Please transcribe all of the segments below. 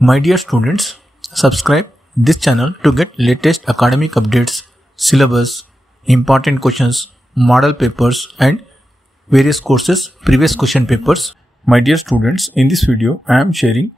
My dear students, subscribe this channel to get latest academic updates, syllabus, important questions, model papers and various courses previous question papers. My dear students, in this video I am sharing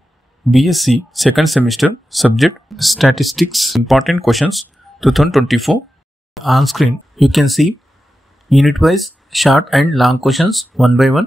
BSc second semester subject statistics important questions 2024 On screen you can see unit wise short and long questions one by one.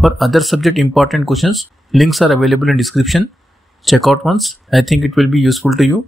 For other subject important questions links are available in description. Check out once. I think it will be useful to you.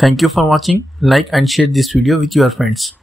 Thank you for watching. Like and share this video with your friends.